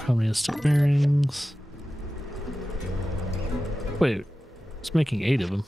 chromium steel bearings. Wait, it's making eight of them.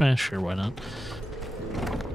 Eh, sure, why not?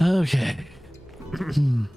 Okay.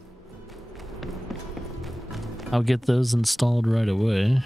I'll get those installed right away.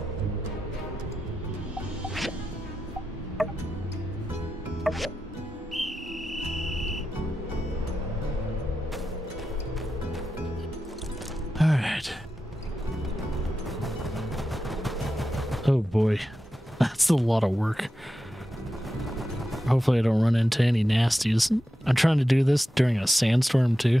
Nasties. I'm trying to do this during a sandstorm too.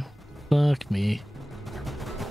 Fuck me.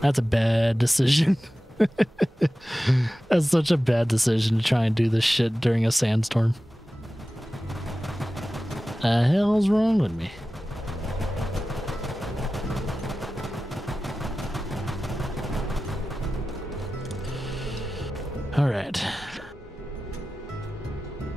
That's a bad decision. That's such a bad decision to try and do this shit during a sandstorm. The hell's wrong with me? All right.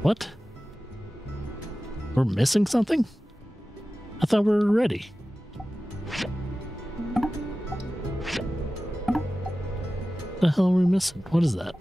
What? We're missing something? I thought we were ready. The hell are we missing? What is that?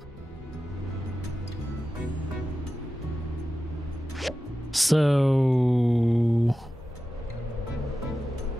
So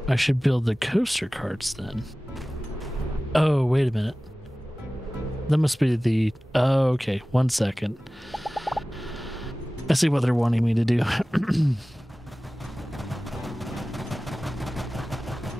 I should build the coaster carts then. Oh, wait a minute. That must be the. Oh, okay. One second. I see what they're wanting me to do.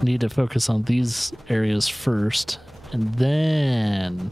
Need to focus on these areas first, and then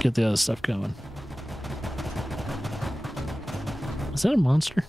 get the other stuff going. Is that a monster?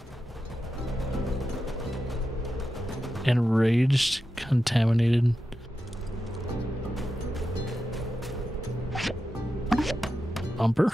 Enraged, contaminated. Bumper.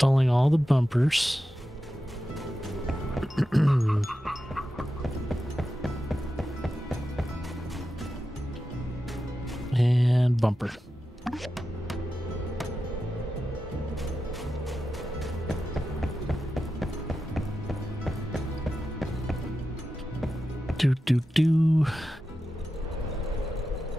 Installing all the bumpers. and bumper. Do do do.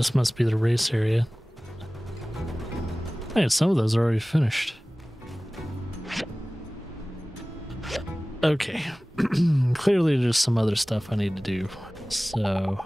This must be the race area. Hey, some of those are already finished. Okay. Clearly there's some other stuff I need to do. So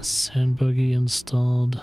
sand buggy installed.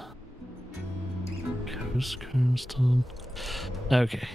Coast car installed. Okay.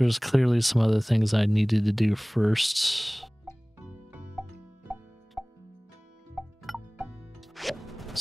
There's clearly some other things I needed to do first.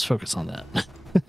Focus on that.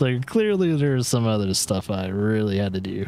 like clearly there's some other stuff I really had to do.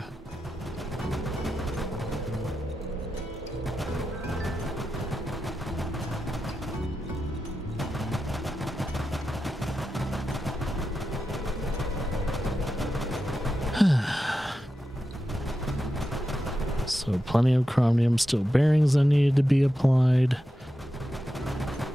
so plenty of chromium steel bearings that needed to be applied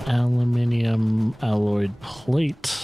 aluminium alloyed plate.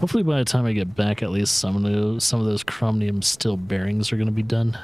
Hopefully by the time I get back at least some of those some of those chromium steel bearings are going to be done.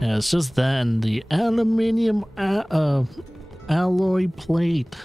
Yeah, it's just that and the aluminium uh, uh, alloy plate.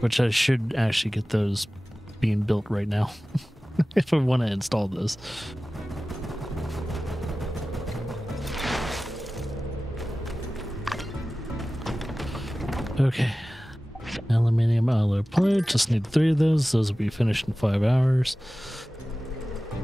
Which I should actually get those being built right now. if I want to install those. Okay. Aluminium alloy plate. Just need three of those. Those will be finished in five hours.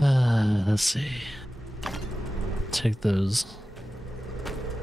Uh, let's see. take those.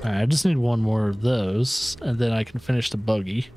Alright, I just need one more of those, and then I can finish the buggy.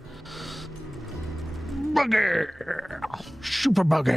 Super buggy!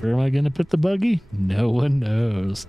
Where am I going to put the buggy? No one knows.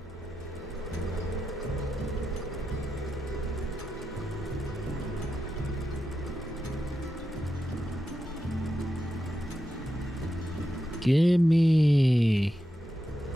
Give me.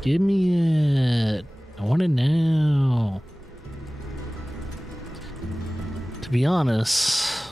Give me it. I want it now. To be honest,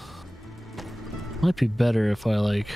might be better if I like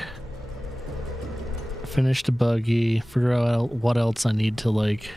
finish the buggy, figure out what else I need to like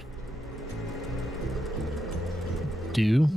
do.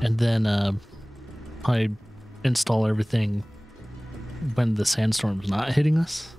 And then uh, I install everything when the sandstorm's not hitting us.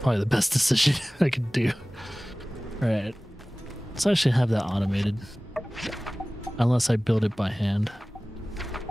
Probably the best decision I could do. Alright. Let's actually have that automated. Unless I build it by hand.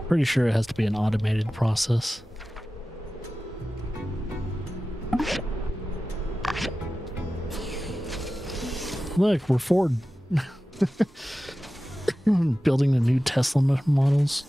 Pretty sure it has to be an automated process. Look, we're Ford. Building the new Tesla models.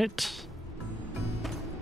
Right.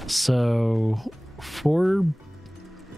So, four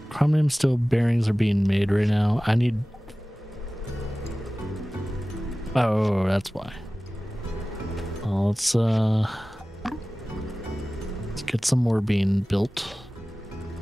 chromium steel bearings are being made right now. I need. Oh, that's why. Well, let's uh. Let's Get some more being built.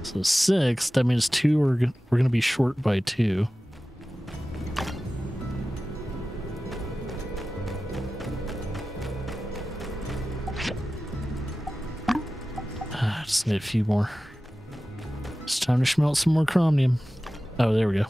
So six, that means two are we're gonna be short by two. Need a few more. It's time to smelt some more chromium. Oh, there we go.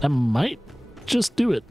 That might just do it.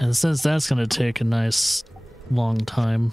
And since that's gonna take a nice long time,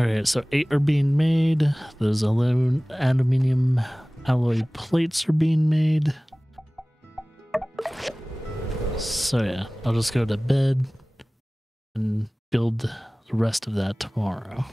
Alright, so eight are being made. Those alum aluminium alloy plates are being made. So yeah, I'll just go to bed and build the rest of that tomorrow.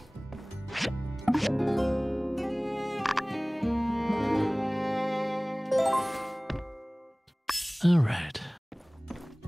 All right.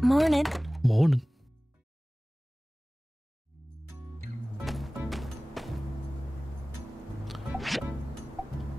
Morning. Morning.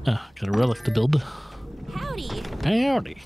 Oh, got a relic to build. Howdy. Howdy.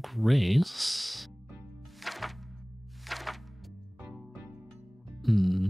Grace. Hmm.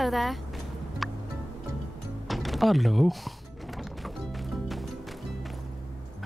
Hello there. Hello.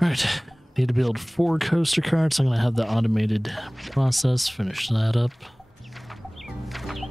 Alright. Need to build four coaster carts. I'm going to have the automated process finish that up.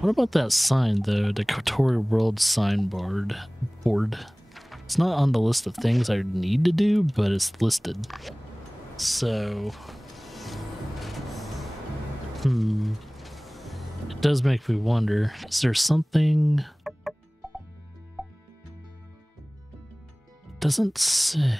What about that sign, though? The Kotori World signboard board. It's not on the list of things I need to do, but it's listed. So... Hmm. It does make me wonder, is there something... It doesn't say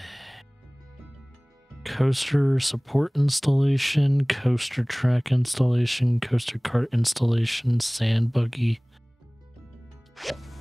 coaster support installation, coaster track installation, coaster cart installation, sand buggy.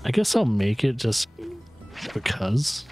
I guess I'll make it just because.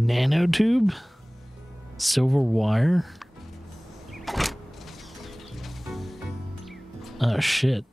Nanotube? Silver wire? Oh shit.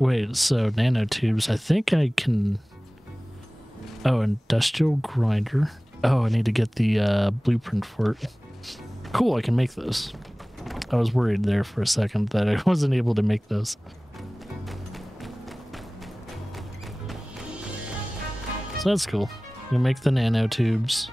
Wait, so nanotubes, I think I can... Oh, industrial grinder. Oh, I need to get the uh, blueprint for it. Cool, I can make those. I was worried there for a second that I wasn't able to make those. So that's cool. We'll make the nanotubes.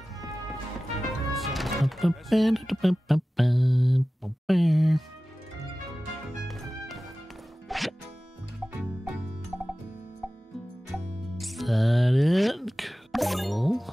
Is that it? Cool.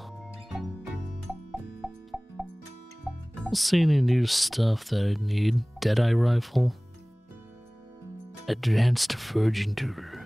Don't see any new stuff that I need. Deadeye rifle. Advanced Verging Tour.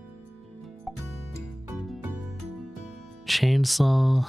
Chainsaw.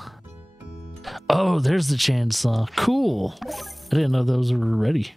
Oh, there's the chainsaw. Cool. I didn't know those were ready.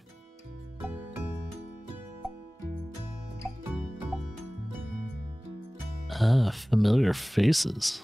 Ah, familiar faces.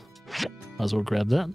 Might as well grab that.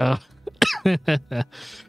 Oh.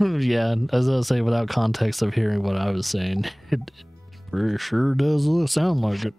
yeah, as I saying, without context of hearing what I was saying, it, it for sure does sound like it.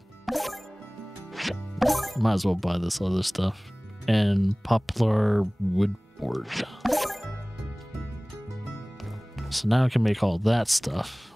Might as well buy this other stuff. And poplar wood board. So now I can make all that stuff.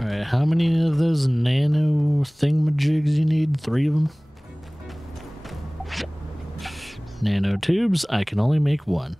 Alright, how many of those nano thingamajigs you need? Three of them? Nanotubes, I can only make one.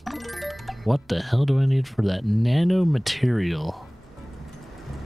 What the hell do I need for that? Nano material.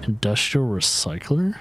Industrial recycler?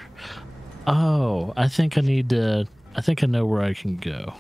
Oh, I think I need to. I think I know where I can go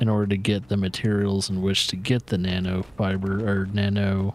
in order to get the materials in which to get the nano fiber or nano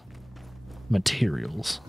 materials.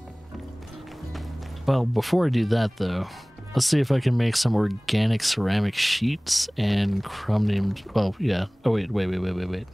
Well, before I do that though, let's see if I can make some organic ceramic sheets and chromium. Well, yeah. Oh wait, wait, wait, wait, wait, wait.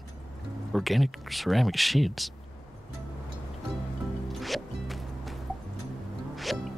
Organic ceramic sheets.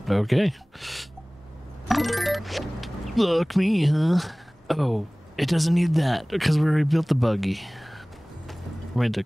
Okay. Look me, huh? Oh, it doesn't need that because we already built the buggy. We made the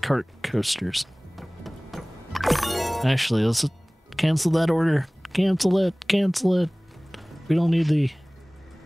cart coasters. Actually, let's cancel that order. Cancel it. Cancel it. We don't need the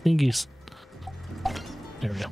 thingies. There we go.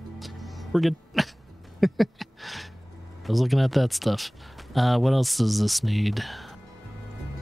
We're good. I was looking at that stuff. Uh, what else does this need?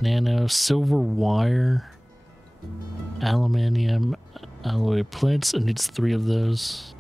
Nano silver wire, aluminium alloy plates. It needs three of those.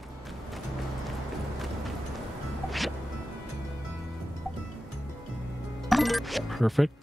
Perfect.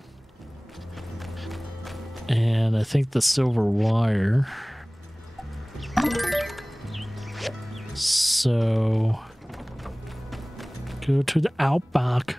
And I think the silver wire. So go to the outback.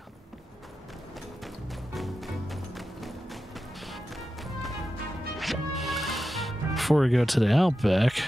Before we go to the outback,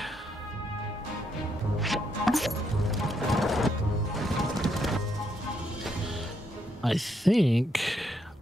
I think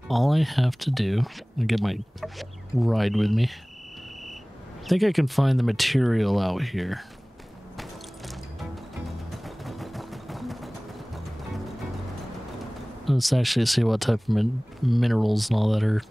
all I have to do, and get my ride with me. I think I can find the material out here. Let's actually see what type of min- minerals and all that are.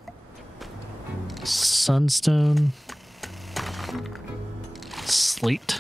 Sunstone. Slate.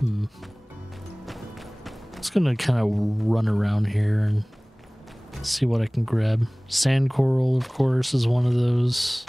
Hmm. Just gonna kind of run around here and see what I can grab. Sand coral, of course, is one of those.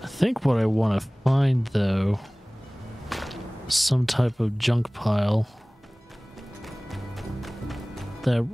I think what I want to find, though, is some type of junk pile that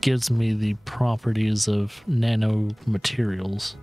gives me the properties of nano materials.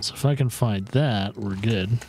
So if I can find that, we're good.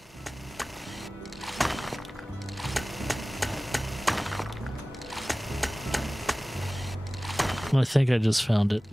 I think I just found it.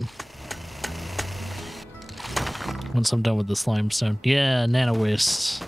Once I'm done with this limestone. Yeah, nano wastes.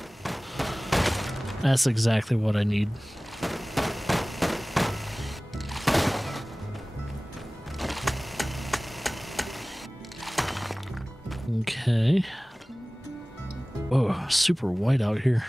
That's exactly what I need. Okay. Oh, super white out here.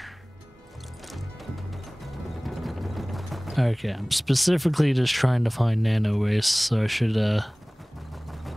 Okay, I'm specifically just trying to find nano waste, so I should uh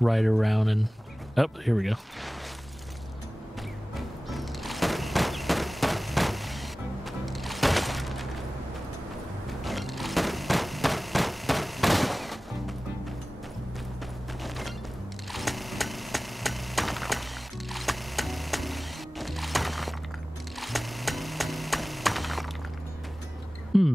ride around and oh, here we go.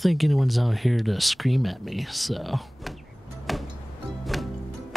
Think anyone's out here to scream at me, so.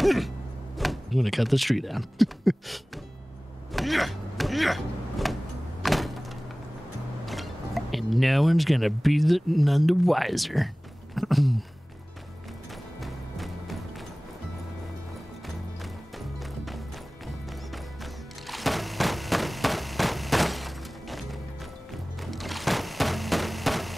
I'm gonna cut this tree down. and no one's gonna be the, none the wiser.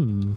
Hmm.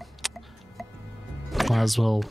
Might as well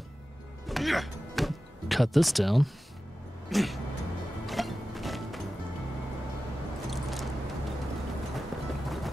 cut this down.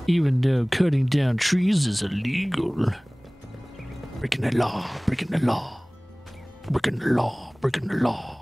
Even though cutting down trees is illegal. Breaking the law, breaking the law. Breaking the law, breaking the law.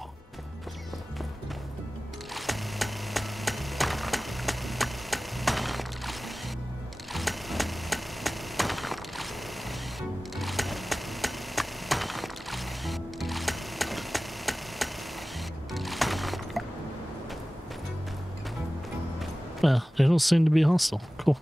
Seem to be hostile. Cool.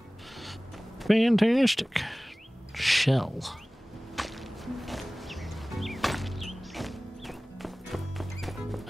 Fantastic. Shell.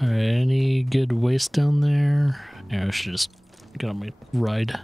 Alright, any good waste down there? Yeah, I should just get on my ride.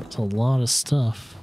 It's a lot of stuff.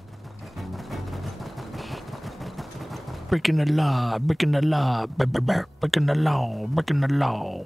Breaking the law, breaking the law, breaking the law, breaking the law.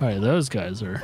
Alright, those guys are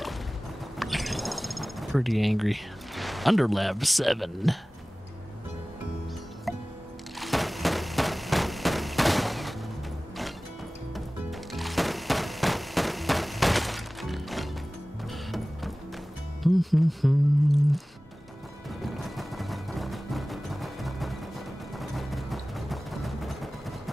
pretty angry. Under Underlab 7.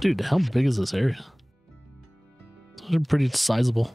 Dude, how big is this area? They're pretty sizable.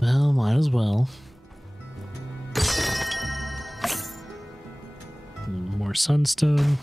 Well, might as well. More sunstone.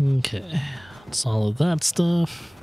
Okay, that's all of that stuff.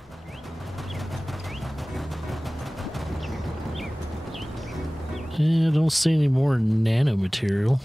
Yeah, I don't see any more nanomaterial.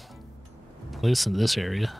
At least in this area.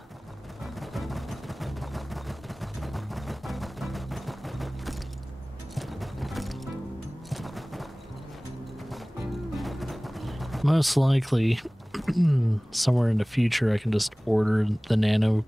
Most likely, somewhere in the future, I can just order the nano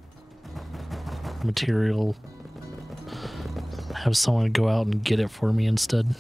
material, have someone go out and get it for me instead.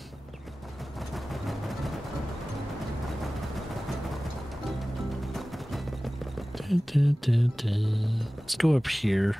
Let's go up here.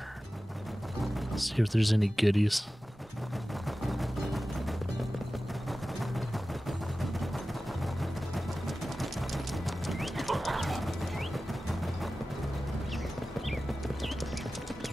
See if there's any goodies.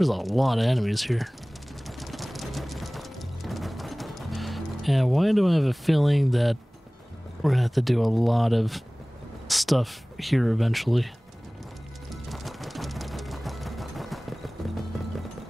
There's a lot of enemies here. And why do I have a feeling that we're gonna have to do a lot of stuff here eventually?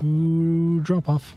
Ooh, drop off.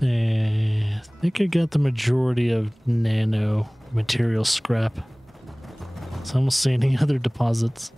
Eh, I think I got the majority of nano material scrap. So I don't see any other deposits.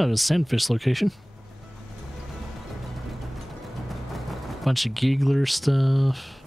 Oh, there's a sandfish location. Bunch of giggler stuff.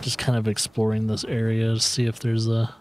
Just kind of exploring this area to see if there's a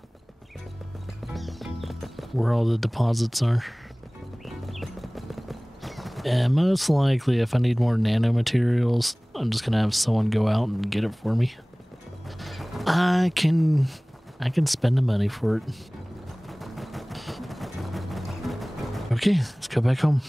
where all the deposits are. And most likely, if I need more nanomaterials, I'm just gonna have someone go out and get it for me. I can I can spend the money for it. Okay, let's go back home.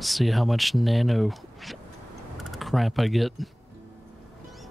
See how much nano crap I get.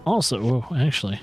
Also, whoa, actually.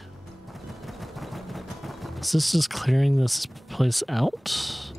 Is this just clearing this place out?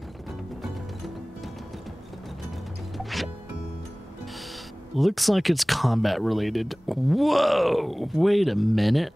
Looks like it's combat related. Whoa! Wait a minute.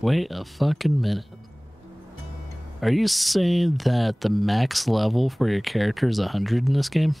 Wait a fucking minute. Are you saying that the max level for your character is 100 in this game?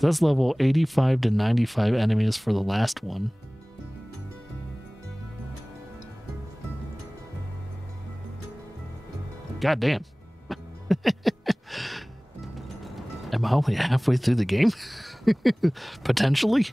That's level 85 to 95 enemies for the last one. God damn. Am I only halfway through the game? Potentially?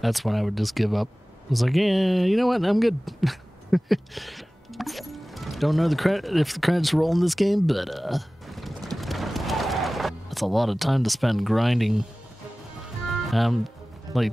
That's when I would just give up. I was like, yeah, you know what? I'm good. Don't know the credit if the credits roll in this game, but uh that's a lot of time to spend grinding. Um like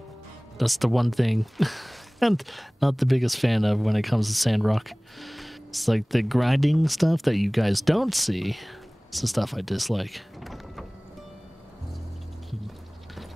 that's the one thing I'm not the biggest fan of when it comes to Sandrock. It's like the grinding stuff that you guys don't see. It's the stuff I dislike.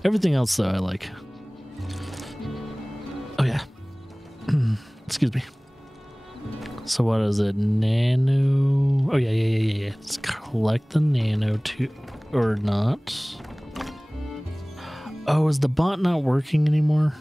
Everything else though I like. Oh yeah. Excuse me. So what is it? Nano. Oh yeah, yeah, yeah, yeah. Let's collect the nano to, or not. Oh, is the bot not working anymore?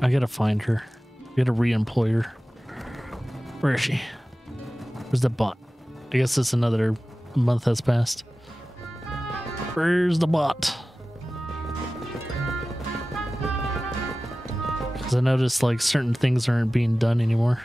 I gotta find her. Gotta re-employ her. Where is she? Where's the bot? I guess it's another month has passed. Where's the bot? Because I noticed like certain things aren't being done anymore.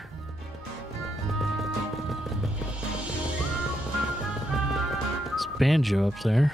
There's Banjo up there.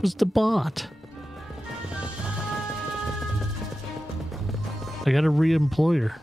Where's the bot? I gotta re-employ her.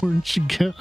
Where'd she go?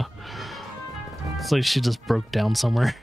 It's like she just broke down somewhere.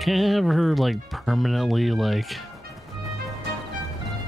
Can't have her like permanently like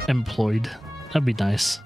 employed. That'd be nice.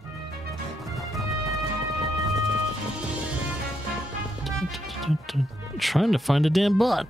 Trying to find a damn bot.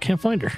Can't find her.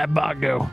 That bot go?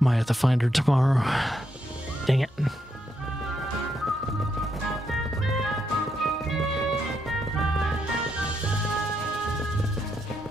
Might have to find her tomorrow. Dang it.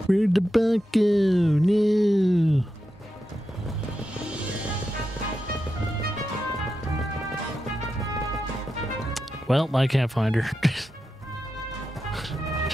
Where'd the bot go? No. Well, I can't find her.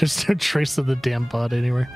There's no trace of the damn bot anywhere.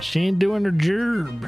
She ain't doing her job.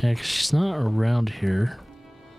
Yeah, 'cause she's not around here.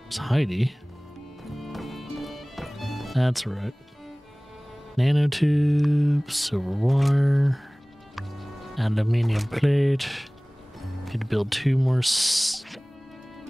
It's Heidi. That's right. Nanotube, silver wire, aluminium plate. Need to build two more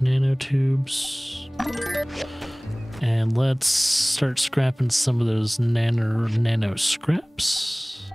nanotubes. And let's start scrapping some of those nano nano scraps.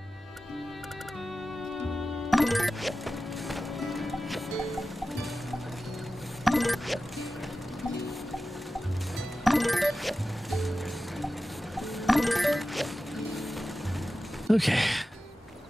Okay.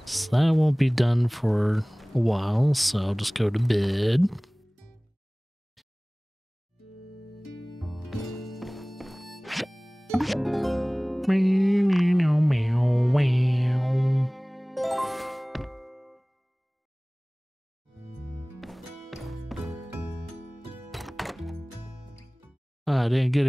So that won't be done for a while, so I'll just go to bed.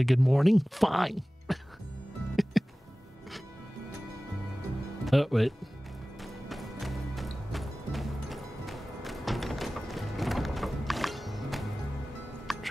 Good morning. Fine. oh, wait.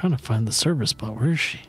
trying to find the service spot. Where is she?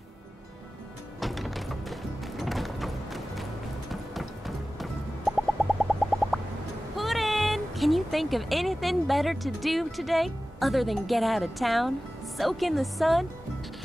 Puddin'! Can you think of anything better to do today other than get out of town, soak in the sun,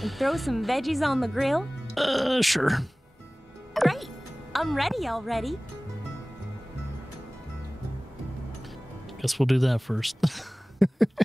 And throw some veggies on the grill? Uh, sure. Great! I'm ready already. Guess we'll do that first.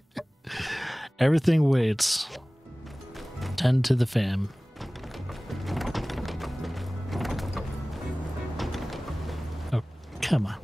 Everything waits. Tend to the fam. Oh, come on.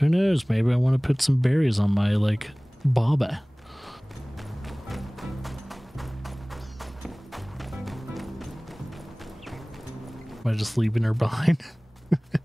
Who knows? Maybe I want to put some berries on my, like, baba. Am just leaving her behind?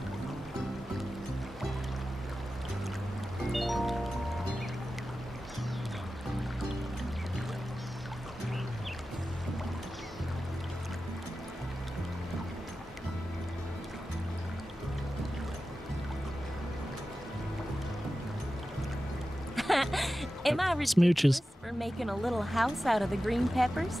Am I Smooches. for making a little house out of the green peppers?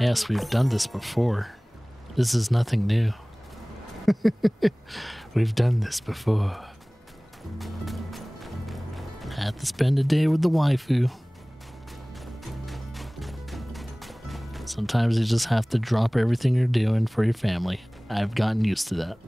Yes, we've done this before. This is nothing new. we've done this before. Had to spend a day with the waifu. Sometimes you just have to drop everything you're doing for your family. I've gotten used to that.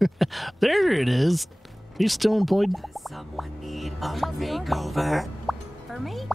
there it is. You still employed? Someone need a How's it going? makeover? Me,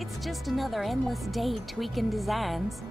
it's just another endless day tweaking designs.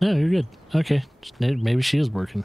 No, you're good. Okay. Maybe she is working.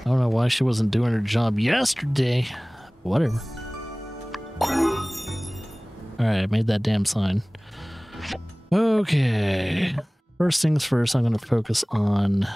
I don't know why she wasn't doing her job yesterday. Whatever. Alright, I made that damn sign. Okay. First things first, I'm going to focus on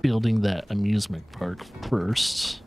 building that amusement park first.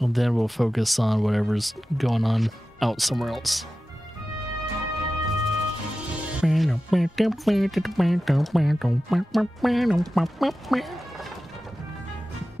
And then we'll focus on whatever's going on out somewhere else.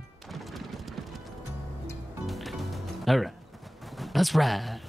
All right, let's ride.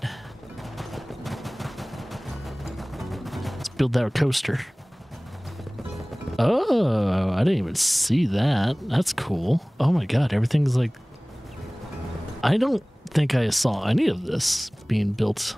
Let's build our coaster. Oh, I didn't even see that. That's cool. Oh my god, everything's like I don't think I saw any of this being built.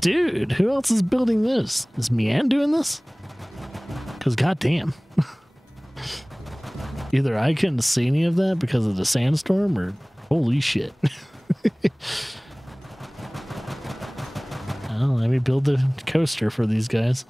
Dude, who else is building this? Is Mi-an doing this? Because goddamn. Either I couldn't see any of that because of the sandstorm or holy shit. well, let me build the coaster for these guys.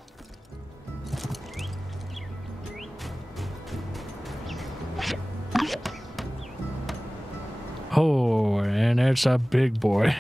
It's a big boy.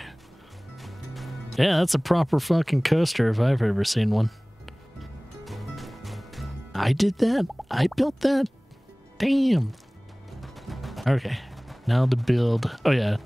Yeah, that's a proper fucking coaster if I've ever seen one. I did that? I built that? Damn. Okay, now to build. Oh, yeah.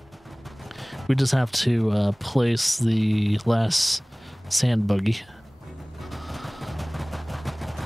We just have to uh, place the last sand buggy.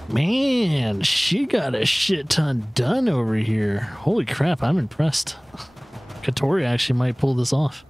Man, she got a shit ton done over here. Holy crap, I'm impressed. Katori actually might pull this off.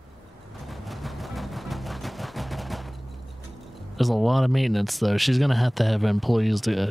There's a lot of maintenance though. She's gonna have to have employees to uh,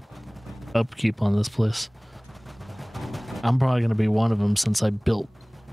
upkeep on this place. I'm probably gonna be one of them since I built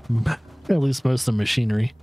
at least most of the machinery.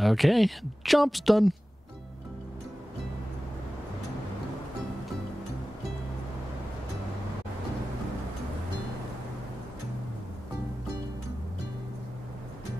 Okay, job's done.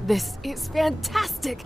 This is fantastic!